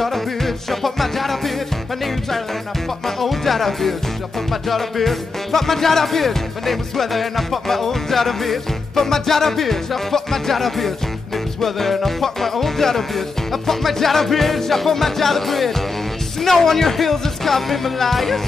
daughter, bitch. I fuck my daughter, bitch. My name's Tyler and I fuck my own daughter, bitch. I fuck my daughter, bitch. Fuck my daughter, bitch. My name is Weather and I fuck my own daughter, bitch. Fuck my daughter, bitch. I fuck my daughter, bitch. My name is Weather and I fuck my own daughter, bitch. I fuck my daughter, bitch. I fuck my daughter, bitch. Snow on your hills, is called Himalayas.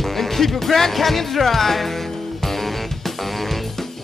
And keep your Grand Canyon dry.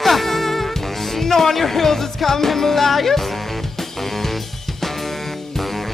Ah, Snow on your hills, is called Himalayas.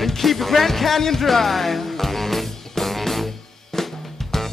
And keep your Grand Canyon dry.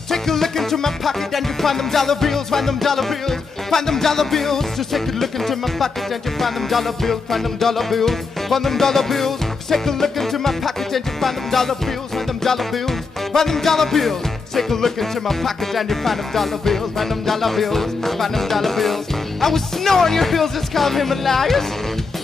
Take a look into my pocket and you find them dollar bills, find them dollar bills, find them dollar bills. Just take a look into my pocket and you find them dollar bills, find them dollar bills, find them dollar bills. Take a look into my pocket and you find them dollar bills, find them dollar bills, find them dollar bills. Take a look into my pocket and you find them dollar bills, find them dollar bills, find them dollar bills. I was snow on your hills, it's called Himalayas. Ha!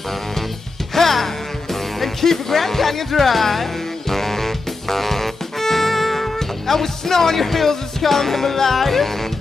And keep your Grand Canyon dry. I was snow on your hills, it's called Himalayas.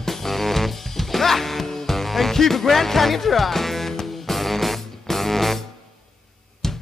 Ah, and keep a Grand Canyon dry.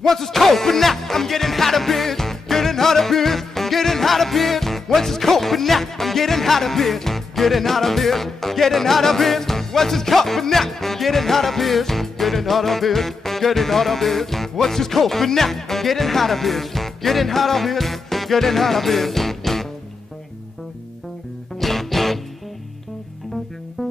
Once it's cold, but now I'm getting hot a bit, getting hot a bit, getting hot a bit. Once it's cold, but now I'm getting hot a bit, getting hot a bit, getting hot a bit. Once it's cold, but now getting hot a bit, getting hot a bit, getting hot a bit. Once it's cold, but now getting hot a bit, getting hot a bit, getting hot a bit.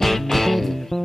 I was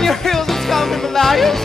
on your hills, it's called Himalayas.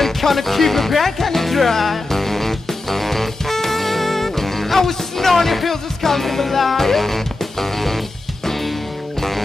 And kinda keep your Grand Canyon dry. I was snow on your hills, it's called Himalayas.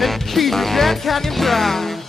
And keep your Grand Canyon dry.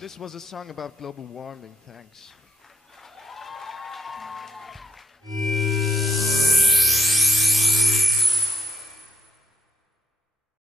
This was a song about global warming, thanks.